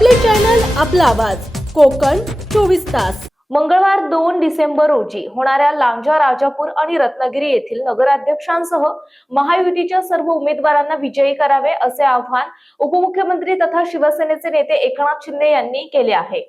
आपला आवाज. कोकण चोवीस तास. मंगळवार दोन डिसेंबर रोजी होणाऱ्या लांजा राजापूर आणि रत्नागिरी येथील नगराध्यक्षांसह महायुतीच्या सर्व उमेदवारांना विजयी करावे असे आवाहन उपमुख्यमंत्री तथा शिवसेनेचे नेते एकनाथ शिंदे यांनी केले आहे.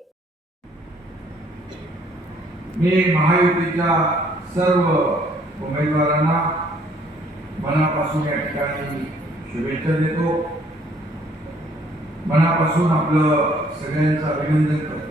मी महायुतीच्या सर्व उमेदवारांना मनापासून या ठिकाणी शुभेच्छा देतो. मनापासून आपलं सगळ्यांचं अभिनंदन करतो.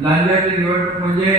लांजाची निवड म्हणजे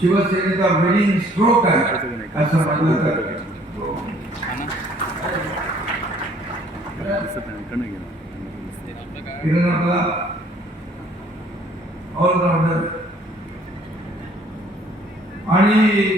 शिवसेनेचा विनिंग स्ट्रोक आहे असं म्हटलं तर किरण आपला ऑलराऊंडर आणि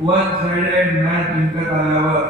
वन साइडेड मॅच जिंकत आल्यावर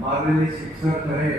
मारलेले शिक्षक खरे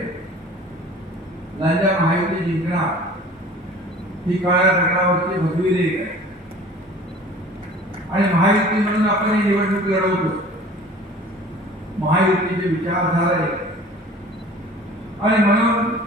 त्यांच्या महायुती जिंकणार. ही काळ्या गटावरची भगवी रेख आहे. आणि महायुती म्हणून आपण ही निवडणूक लढवतो. महायुतीचे विचारधारा आहे आणि म्हणून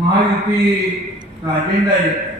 महायुतीचा अजेंडा आहे.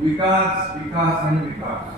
विकास विकास आणि विकास.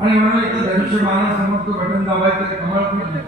आणि म्हणून इथं धनुष्यबाणासमोर तो बटन दाबायचं कमळ पण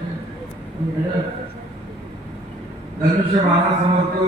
धनुष्यबाणासमोर तो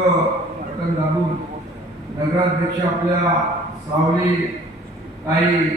बटन दाबून नगराध्यक्ष आपल्या सावली काही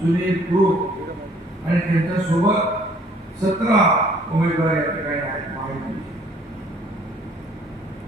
सुनील ग्रुप आणि त्यांच्यासोबत सतरा उमेदवार या ठिकाणी आहेत महायुतीचे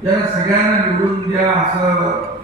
त्या सगळ्यांना निवडून द्या असं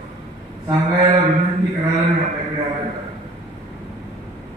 सांगायला विनंती करायला मी आपल्याकडे आलेलो आहे.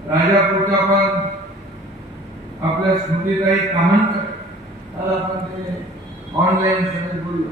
राजापूरच्या पण आपल्या स्मृतीताई कामनकर काल आपण ते ऑनलाईन सगळे बोललो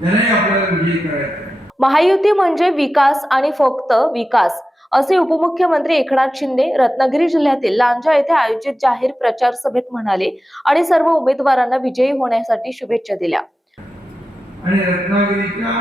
त्यांनाही आपल्याला विजयी करायचं. महायुती म्हणजे विकास आणि फक्त विकास असे उपमुख्यमंत्री एकनाथ शिंदे रत्नागिरी जिल्ह्यातील लांजा येथे आयोजित जाहीर प्रचार सभेत म्हणाले आणि सर्व उमेदवारांना विजयी होण्यासाठी शुभेच्छा दिल्या आणि रत्नागिरीच्या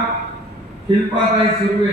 शिल्पाताई सुर्वे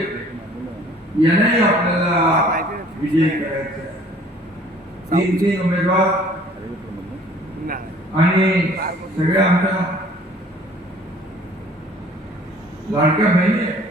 यांनाही आपल्याला विजयी करायचं. तीन तीन उमेदवार. आणि सगळ्या आमच्या लाडक्या बहिणी आहेत.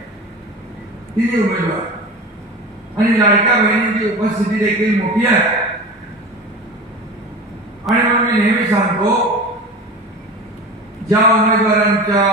तिन्ही उमेदवार. आणि लाडक्या बहिणींची उपस्थिती देखील मोठी आहे. आणि म्हणून मी नेहमी सांगतो ज्या उमेदवारांच्या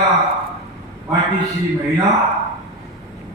पाठीशी महिला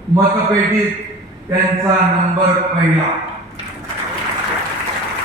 मतपेटीत त्यांचा नंबर पहिला.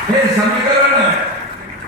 हे समीकरण आहे.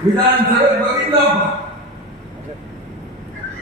विधानसभेत बघितलं आपण.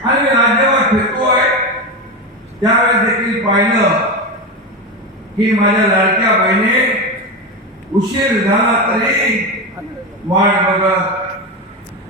आणि राज्यावर फिरतोय. त्यावेळेस देखील पाहिलं की माझ्या लाडक्या बहिणी उशीर झाला तरी वाट बघत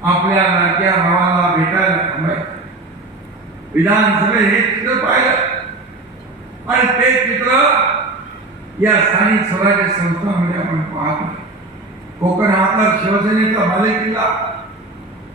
आपल्या लाडक्या भावाला भेटायला थांबायचं विधानसभेत हे चित्र पाहिलं. आणि ते चित्र या स्थानिक स्वराज्य संस्थांमध्ये आपण पाहतो कोकण हा तर शिवसेनेचा बालेकिल्ला.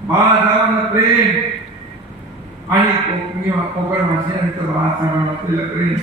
बाळासाहेबांना प्रेम. आणि कोकणी कोकण भाषिकांचं बाळासाहेबांना असलेलं प्रेम.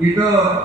इथं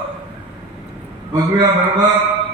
बघूया बरोबर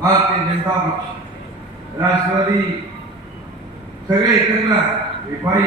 भारतीय जनता पक्ष. राष्ट्रवादी सगळे एकत्र आहेत, व्यापारी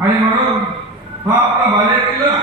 आणि म्हणून हा आपला बालेकिल्ला.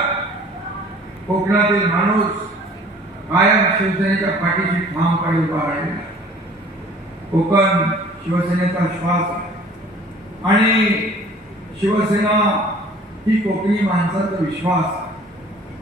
कोकणातील माणूस. कायम शिवसेनेच्या पाठीशी ठामपणे उभा राहिला कोकण शिवसेनेचा श्वास आहे. आणि शिवसेना ही कोकणी माणसाचा विश्वास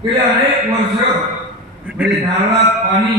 गेले अनेक वर्ष म्हणजे नारळात पाणी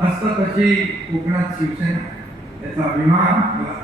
असतं तशी कोकणात शिवसेना याचा अभिमान आहे.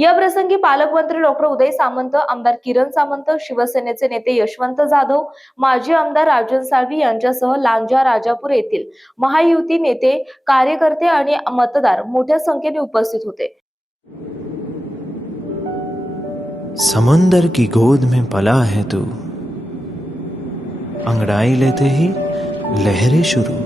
या प्रसंगी पालकमंत्री डॉक्टर उदय सामंत आमदार किरण सामंत शिवसेनेचे नेते यशवंत जाधव माजी आमदार राजन साळवी यांच्यासह लांजा राजापूर येथील महायुती नेते कार्यकर्ते आणि मतदार मोठ्या संख्येने उपस्थित होते. समंदर की गोद में पला है तू। अंगड़ाई लेते ही लहरें शुरू।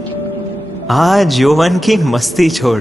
आज यौवन की मस्ती छोड़।